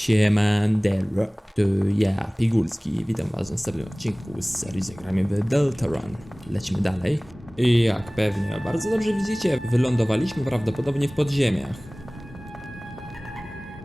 Siemandero, to ja, Pigulski, witam was w następnym odcinku z serii Zagramy w Deltarune. Lecimy dalej. I jak pewnie bardzo dobrze widzicie, wylądowaliśmy prawdopodobnie w podziemiach.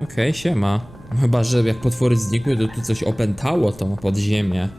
Okej, siema. Chyba, że jak potwory znikły, to tu coś opętało to podziemie.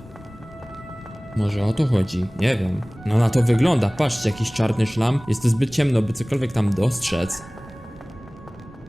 Może o to chodzi, nie wiem. No na to wygląda, patrzcie, jakiś czarny szlam. Jest to zbyt ciemno, by cokolwiek tam dostrzec.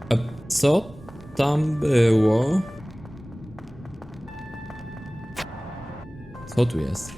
A co tam było? Co tu jest?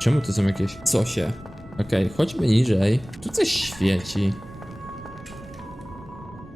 Czemu tu są jakieś cosie? Okej, chodźmy niżej. Tu coś świeci.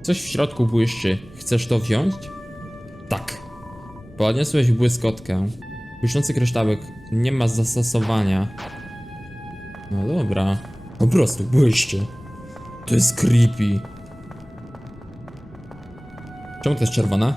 Coś w środku błyszczy. Chcesz to wziąć? Tak. Podniosłeś błyskotkę. Błyszczący kryształek nie ma zastosowania. No dobra. Po prostu błyszczy. To jest creepy. Czemu to jest czerwona?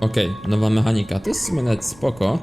Okej, nowa mechanika. To jest w sumie nawet spoko.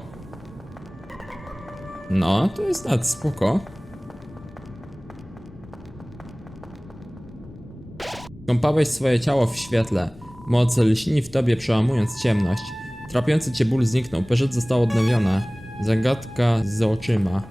No, to jest nawet spoko. Kąpałeś swoje ciało w świetle. Moc lśni w tobie przełamując ciemność. Trapiący cię ból zniknął. Perzet została odnowiona. Zagadka z oczyma.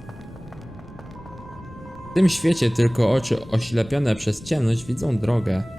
W tym świecie tylko oczy oślepione przez ciemność widzą drogę.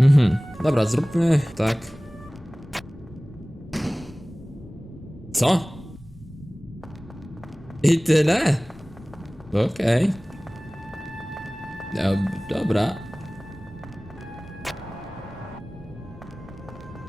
Mhm. Dobra, zróbmy tak. Co? I tyle? Okej. Dob- Dobra.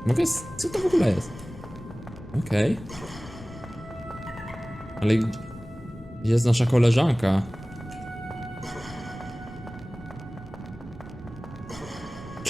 Mogę. Co to w ogóle jest? Okej. Ale gdzie gdzie jest nasza koleżanka?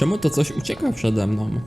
Czemu to coś ucieka przede mną?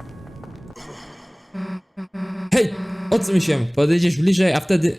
Hej! Odsuń się! Podejdziesz bliżej, a wtedy...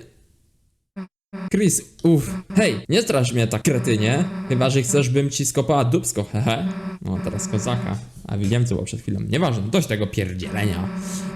Chris, uff. Hej, nie strasz mnie tak, kretynie. Chyba, że chcesz, bym ci skopała dubsko, hehe. No, teraz kozaka. A widziałem, co było przed chwilą. Nieważne, dość tego pierdzielenia.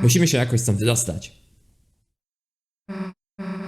Musimy się jakoś stąd wydostać.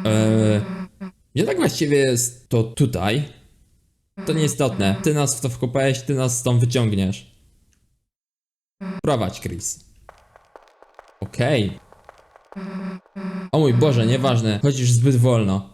Eee... Nie tak właściwie jest to tutaj. To nieistotne. Ty nas w to wkopałeś, ty nas stąd wyciągniesz. Prowadź, Chris. Okej. O mój Boże, nieważne. Chodzisz zbyt wolno.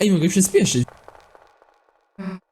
Ej, mogę przyspieszyć.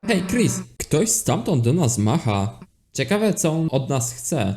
Hej, Chris. Ktoś stamtąd do nas macha. Ciekawe, co on od nas chce.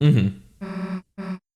Mhm.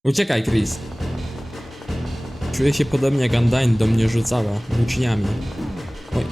Uciekaj, Chris. Czuję się podobnie jak Undyne do mnie rzucała włóczniami. Oj.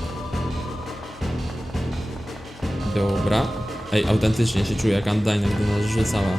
Dobra. Ej, autentycznie się czuję jak Undyne, do nas rzucała.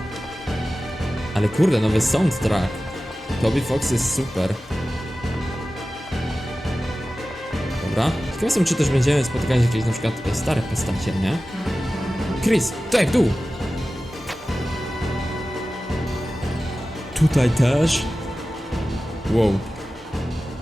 Ale kurde, nowy soundtrack. Toby Fox jest super. Dobra. Ciekaw jestem, czy też będziemy spotykać jakieś na przykład stare postacie, nie? Chris, tak, tu! Tutaj też. Wow.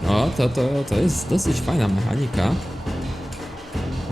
O, to, to, to jest dosyć fajna mechanika.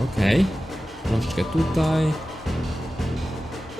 Okej. Troszeczkę tutaj.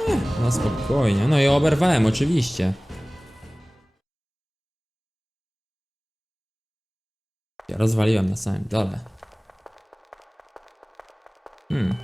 Ech, no spokojnie. No i oberwałem, oczywiście. Ja rozwaliłem na samym dole. Hmm.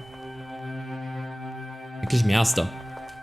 Jakieś miasto.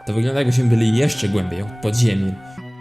To wygląda jakbyśmy byli jeszcze głębiej od podziemi.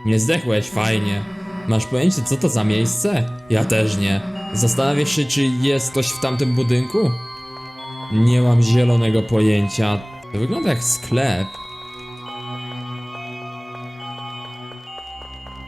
Nie zdechłeś, fajnie. Masz pojęcie, co to za miejsce? Ja też nie. Zastanawiasz się, czy jest ktoś w tamtym budynku? Nie mam zielonego pojęcia. To wygląda jak sklep.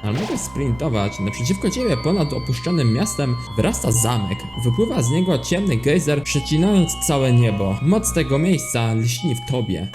Ale mogę sprintować. Naprzeciwko ciebie, ponad opuszczonym miastem, wyrasta zamek. Wypływa z niego ciemny gejzer, przecinając całe niebo. Moc tego miejsca lśni w tobie.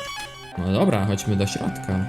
No dobra, chodźmy do środka.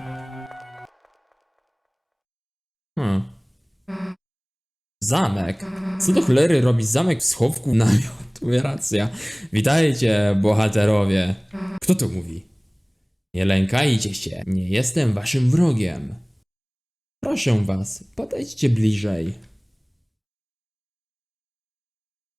Hmm. Zamek. Co do cholery robi zamek w schowku namiotu? Racja. Witajcie, bohaterowie. Kto to mówi? Nie lękajcie się, nie jestem waszym wrogiem. Proszę was, podejdźcie bliżej.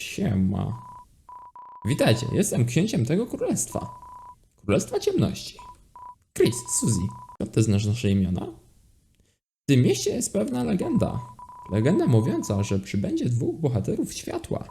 Siema. Witajcie, jestem księciem tego królestwa. Królestwa ciemności. Chris, Suzy, skąd ty znasz nasze imiona? W tym mieście jest pewna legenda. Legenda mówiąca, że przybędzie dwóch bohaterów światła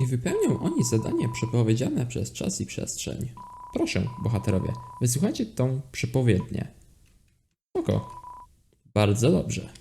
i wypełnią oni zadanie przepowiedziane przez czas i przestrzeń. Proszę, bohaterowie, wysłuchajcie tą przepowiednię. Spoko. Bardzo dobrze.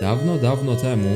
Dawno, dawno temu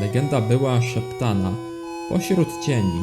legenda była szeptana pośród cieni.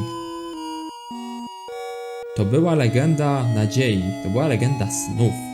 To była legenda nadziei, to była legenda snów,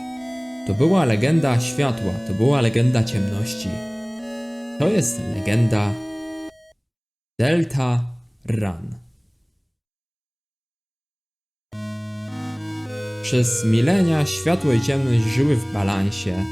to była legenda światła, to była legenda ciemności. To jest legenda Delta Run. Przez milenia światło i ciemność żyły w balansie,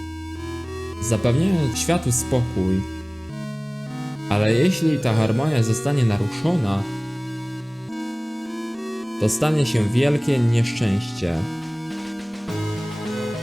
zapewniając światu spokój. Ale jeśli ta harmonia zostanie naruszona, to stanie się wielkie nieszczęście.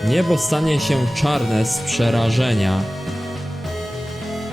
Niebo stanie się czarne z przerażenia,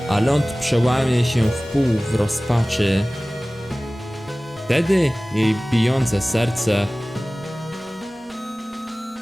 a ląd przełamie się w pół w rozpaczy. Wtedy jej bijące serce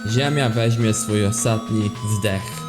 Ziemia weźmie swój ostatni wdech.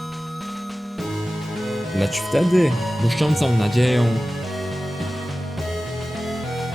Lecz wtedy, błyszczącą nadzieją,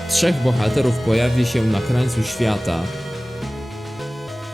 trzech bohaterów pojawi się na krańcu świata.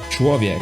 Człowiek,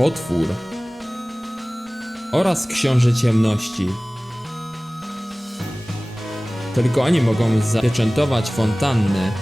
potwór oraz książę ciemności. Tylko oni mogą zapieczętować fontanny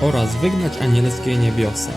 oraz wygnać anielskie niebiosa,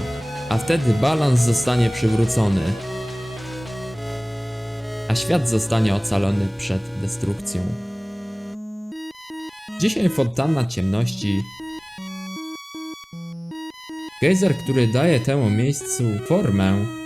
a wtedy balans zostanie przywrócony, a świat zostanie ocalony przed destrukcją. Dzisiaj fontanna ciemności. Gejzer, który daje temu miejscu formę,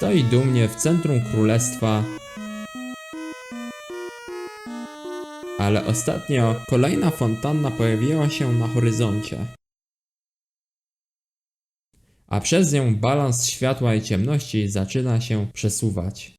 stoi dumnie w centrum królestwa. Ale ostatnio kolejna fontanna pojawiła się na horyzoncie. A przez nią balans światła i ciemności zaczyna się przesuwać.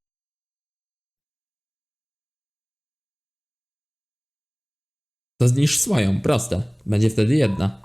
To zniszcz swoją, proste. Będzie wtedy jedna.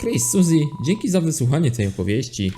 Chris, Suzy, dzięki za wysłuchanie tej opowieści.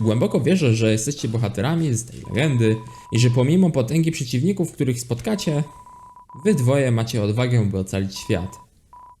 Głęboko wierzę, że jesteście bohaterami z tej legendy i że pomimo potęgi przeciwników, których spotkacie, wy dwoje macie odwagę, by ocalić świat.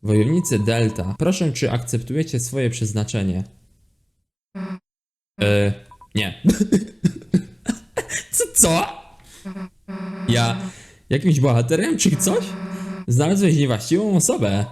Wojownicy Delta, proszę, czy akceptujecie swoje przeznaczenie? Eee, nie. co, co? Ja jakimś bohaterem czy coś? Znalazłeś niewłaściwą osobę.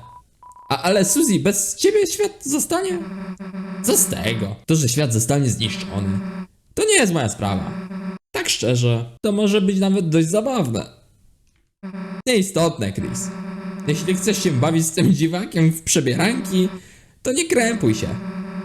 A, ale Suzy, bez ciebie świat zostanie? Co z tego? To, że świat zostanie zniszczony. To nie jest moja sprawa. Tak szczerze, to może być nawet dość zabawne. Nieistotne, Chris. Jeśli chcesz się bawić z tym dziwakiem w przebieranki, to nie krępuj się.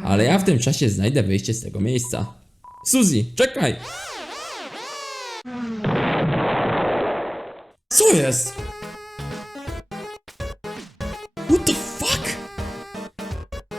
Ale ja w tym czasie znajdę wyjście z tego miejsca. Suzy, czekaj! Co jest?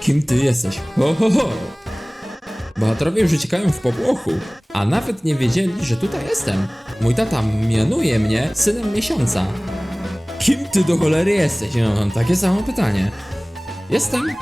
Kim ty jesteś? Ho, ho, ho. Bohaterowie już uciekają w popłochu, a nawet nie wiedzieli, że tutaj jestem. Mój tata mianuje mnie synem miesiąca. Kim ty do cholery jesteś? No, mam takie samo pytanie. Jestem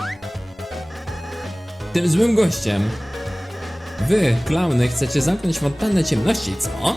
tym złym gościem. Wy, klauny, chcecie zamknąć fontannę ciemności, co?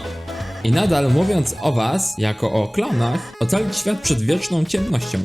I nadal mówiąc o was, jako o klaunach, ocalić świat przed wieczną ciemnością.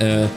E,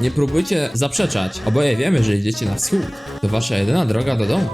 nie próbujcie zaprzeczać. Oboje wiemy, że idziecie na wschód. To wasza jedyna droga do domu.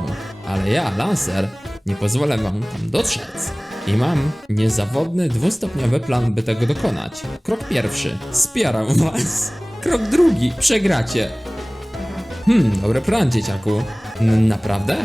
Ale ja, Lancer, nie pozwolę wam tam dotrzec. I mam niezawodny dwustopniowy plan, by tego dokonać. Krok pierwszy. Spieram was. Krok drugi. Przegracie. Hmm, dobry plan, dzieciaku. N naprawdę?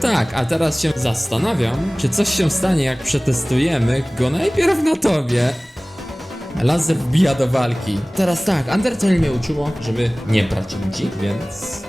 Tak, a teraz się zastanawiam, czy coś się stanie, jak przetestujemy go najpierw na tobie. Laser wbija do walki. Teraz tak, Undertale mnie uczyło, żeby nie brać ludzi, więc...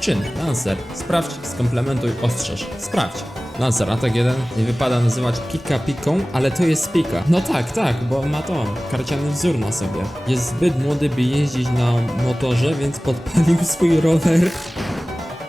Czyn, Lancer, sprawdź, skomplementuj, ostrzeż. Sprawdź. Lancer, atak 1 nie wypada nazywać pika piką, ale to jest pika. No tak, tak, bo ma to, karciany wzór na sobie. Jest zbyt młody, by jeździć na motorze, więc podpalił swój rower.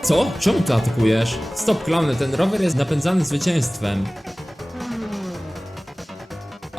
Co? Czemu ty atakujesz? Stop, klauny, ten rower jest napędzany zwycięstwem.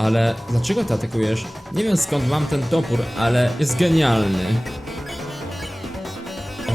Ale dlaczego ty atakujesz? Nie wiem skąd mam ten topór, ale jest genialny.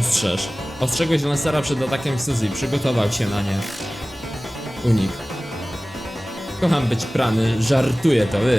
Ostrzeż. Ostrzegłeś Lancera przed atakiem Suzy, przygotował się na nie. Unik. Kocham być prany, żartuję to wy.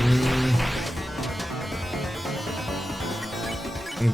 Mm.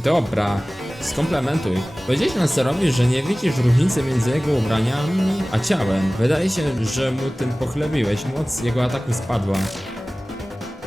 Dobra, skomplementuj. Powiedziałeś Lancerowi, że nie widzisz różnicy między jego ubraniami a ciałem. Wydaje się, że mu tym pochlebiłeś. Moc jego ataku spadła.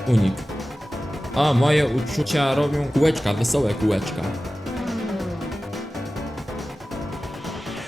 Unik. O, moje uczucia robią kółeczka, wesołe kółeczka.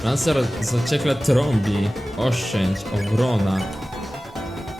Lancer zaciekle trąbi. Oszczędź, obrona.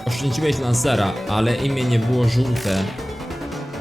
Oszczędziłeś Lancera, ale imię nie było żółte.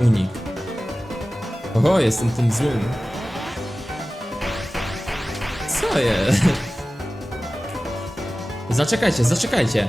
Unik. Oho, jestem tym złym. Zaczekajcie, zaczekajcie.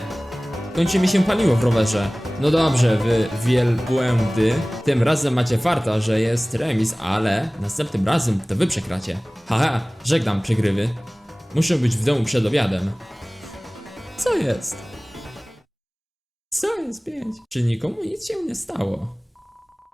Kończy mi się paliło w rowerze. No dobrze, wy wielbłędy. Tym razem macie farta, że jest remis, ale następnym razem to wy przekracie. Haha, żegnam przegrywy. Muszę być w domu przed obiadem. Co jest? Co jest pięć? Czy nikomu nic się nie stało?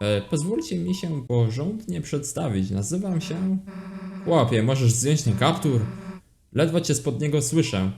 E, pozwólcie mi się porządnie przedstawić. Nazywam się... Chłopie, możesz zdjąć ten kaptur? Ledwo cię spod niego słyszę.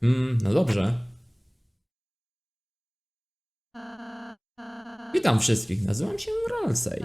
Hmm, no dobrze. Witam wszystkich, nazywam się Ralsei.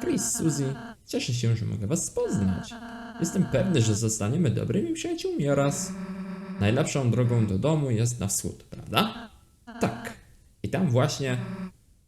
Chris, Suzy, cieszę się, że mogę was poznać. Jestem pewny, że zostaniemy dobrymi przyjaciółmi oraz najlepszą drogą do domu jest na wschód, prawda? Tak. I tam właśnie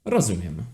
rozumiem.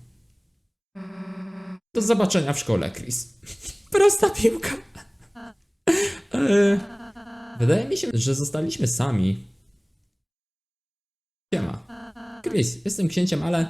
Do zobaczenia w szkole, Chris. Prosta piłka. Wydaje mi się, że zostaliśmy sami. Siema. Chris, jestem księciem, ale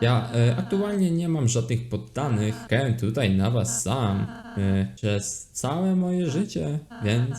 ja e, aktualnie nie mam żadnych poddanych. Czekałem tutaj na was sam e, przez całe moje życie, więc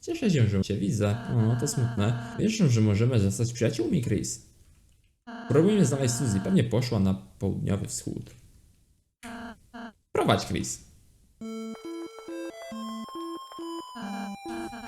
cieszę się, że cię widzę. O, to smutne. Wierzę, że możemy zostać przyjaciółmi, Chris. Próbujemy znaleźć Suzy. Pewnie poszła na południowy wschód. Prowadź, Chris.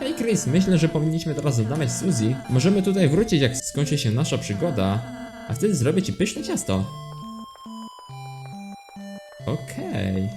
Hej Chris, myślę, że powinniśmy teraz odnaleźć Suzy. Możemy tutaj wrócić, jak skończy się nasza przygoda, a wtedy zrobię ci pyszne ciasto. Okej.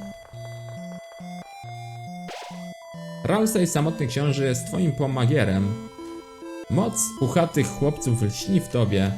Ramsay samotny książę jest twoim pomagierem. Moc puchatych chłopców lśni w tobie.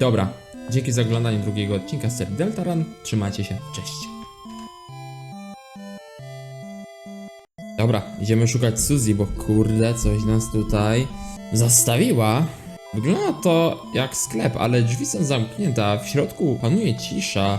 Dobra, dzięki za oglądanie drugiego odcinka serii Deltaran. Trzymajcie się, cześć. Dobra, idziemy szukać Suzy, bo kurde, coś nas tutaj zastawiła. Wygląda to jak sklep, ale drzwi są zamknięte, a w środku panuje cisza.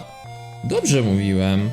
Dobrze mówiłem.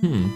Hmm.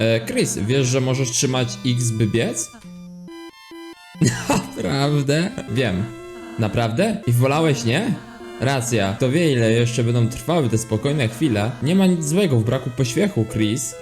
E, Chris, wiesz, że możesz trzymać X by biec? Naprawdę? Wiem. Naprawdę? I wolałeś nie? Racja, to wie ile jeszcze będą trwały te spokojne chwile. Nie ma nic złego w braku pośpiechu, Chris.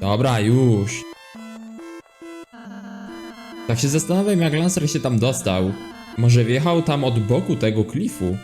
Dobra, już. Tak się zastanawiam, jak Lancer się tam dostał. Może wjechał tam od boku tego klifu?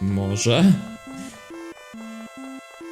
Może?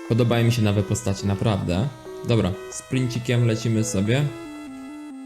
Podobają mi się nowe postacie, naprawdę. Dobra, sprincikiem lecimy sobie.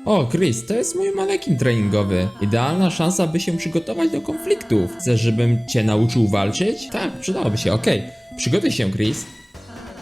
O, Chris, to jest mój manekin treningowy. Idealna szansa, by się przygotować do konfliktów. Chcesz, żebym cię nauczył walczyć? Tak, przydałoby się, okej. Przygotuj się, Chris.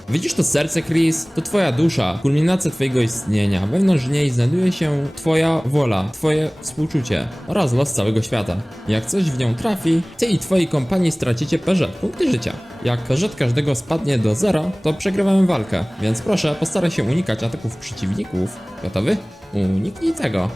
Widzisz to serce, Chris? To twoja dusza, kulminacja twojego istnienia. Wewnątrz niej znajduje się twoja wola, twoje współczucie oraz los całego świata. Jak coś w nią trafi, ty i twoi kompanii stracicie PZ, punkty życia. Jak PZ każdego spadnie do zera, to przegrywamy walkę, więc proszę postaraj się unikać ataków przeciwników. Gotowy? Uniknij tego.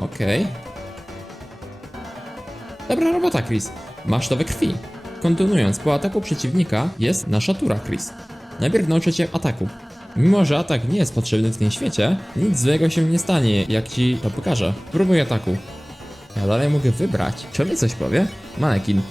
Okej. Dobra robota, Chris. Masz to we krwi. Kontynuując, po ataku przeciwnika jest nasza tura, Chris. Najpierw nauczę cię ataku. Mimo, że atak nie jest potrzebny w tym świecie, nic złego się nie stanie, jak ci to pokażę. Próbuj ataku. Ja dalej mogę wybrać. Czy on mi coś powie? Manekin.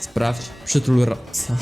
Sprawdź. Przytul. Co?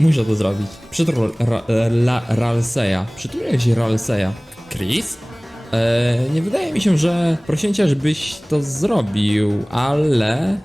Muszę to zrobić. Przytul ra... la... Ralseya. Przytuliłeś Ralseya. Chris? Eee, nie wydaje mi się, że prosiłem cię, żebyś to zrobił, ale...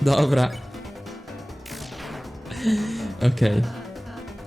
Dobra. Okej.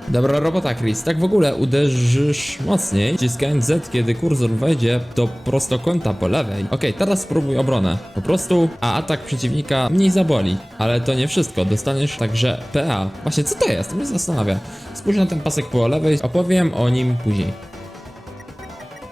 Dobra robota, Chris. Tak w ogóle uderzysz mocniej, wciskając Z, kiedy kursor wejdzie do prostokąta po lewej. Okej, teraz spróbuj obronę. Po prostu, a atak przeciwnika mniej zaboli. Ale to nie wszystko. Dostaniesz także PA. Właśnie, co to jest? To mnie zastanawia. Spójrz na ten pasek po lewej, opowiem o nim później.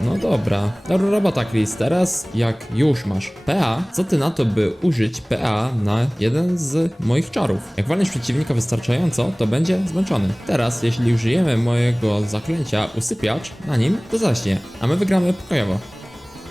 No dobra. Dobra robota, Chris. Teraz, jak już masz PA, co ty na to, by użyć PA na jeden z moich czarów? Jak walniesz przeciwnika wystarczająco, to będzie zmęczony. Teraz, jeśli użyjemy mojego zaklęcia usypiacz na nim, to zaśnie, a my wygramy pokojowo.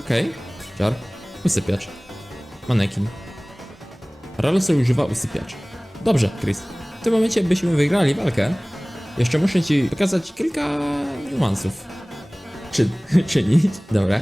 Okej. Czar. Usypiacz. Manekin. Ralosy używa usypiacz. Dobrze, Chris. W tym momencie byśmy wygrali walkę. Jeszcze muszę ci pokazać kilka niuansów czy, czynić. Dobra.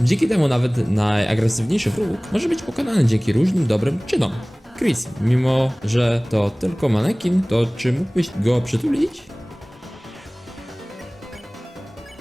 Dzięki temu nawet najagresywniejszy wróg może być pokonany dzięki różnym dobrym czynom. Chris, mimo że to tylko manekin, to czy mógłbyś go przytulić?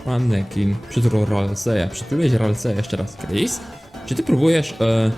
Manekin. Przytul Ralseya. Przytulić Ralseya jeszcze raz. Chris? Czy ty próbujesz e,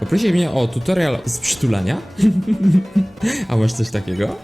poprosić mnie o tutorial z przytulania? A masz coś takiego?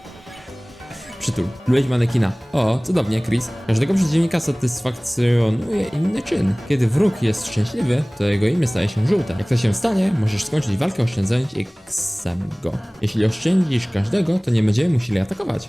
Przytul. Byłeś manekina. O, cudownie, Chris. Każdego przeciwnika satysfakcjonuje inny czyn. Kiedy wróg jest szczęśliwy, to jego imię staje się żółte. Jak to się stanie, możesz skończyć walkę oszczędzając X-em go. Jeśli oszczędzisz każdego, to nie będziemy musieli atakować.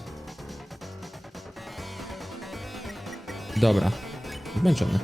Dobra. Zmęczony.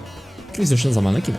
Chris oszczędza manekina.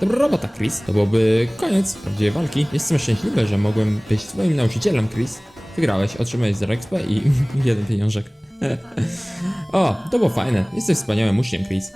Dobra robota, Chris. To byłoby koniec prawdziwej walki. Jestem szczęśliwy, że mogłem być twoim nauczycielem, Chris. Wygrałeś, otrzymałeś 0 XP i jeden pieniążek. o, to było fajne. Jesteś wspaniałym uczniem, Chris.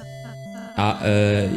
A e,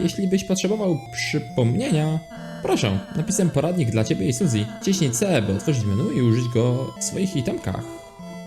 jeśli byś potrzebował przypomnienia, proszę, napisałem poradnik dla ciebie i Suzy. Ciśnij C, by otworzyć menu i użyć go w swoich itemkach.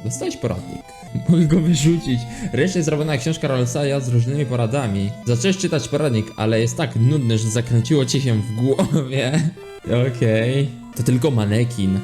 Dostałeś poradnik. Mogę go wyrzucić. Jest zrobiona książka Rolsaja z różnymi poradami. Zacząłeś czytać poradnik, ale jest tak nudny, że zakręciło ci się w głowie. Okej. To tylko manekin.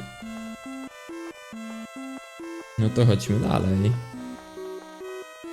No to chodźmy dalej.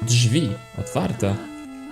Drzwi otwarte.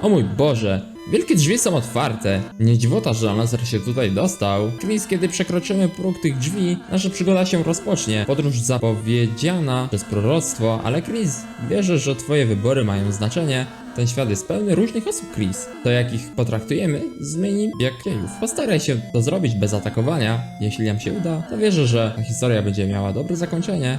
O mój Boże, wielkie drzwi są otwarte. Nie dziwota, że Lazar się tutaj dostał. Chris, kiedy przekroczymy próg tych drzwi, nasza przygoda się rozpocznie. Podróż zapowiedziana przez proroctwo, ale Chris, wierzę, że twoje wybory mają znaczenie. Ten świat jest pełny różnych osób, Chris. To jak ich potraktujemy, zmieni bieg dziejów. Postaraj się to zrobić bez atakowania. Jeśli nam się uda, to wierzę, że ta historia będzie miała dobre zakończenie,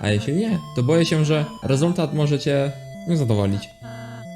a jeśli nie, to boję się, że rezultat może cię nie zadowolić.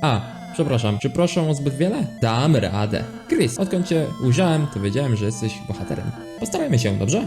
A, przepraszam, czy proszę o zbyt wiele? Dam radę. Chris, odkąd cię ujrzałem, to wiedziałem, że jesteś bohaterem. Postarajmy się, dobrze?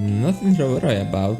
Nothing to worry about.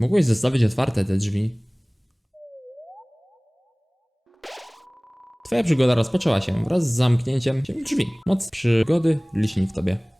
Mogłeś zostawić otwarte te drzwi. Twoja przygoda rozpoczęła się wraz z zamknięciem drzwi. Moc przygody liśni w tobie.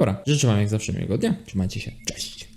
Dobra, życzę wam jak zawsze miłego dnia. Trzymajcie się. Cześć.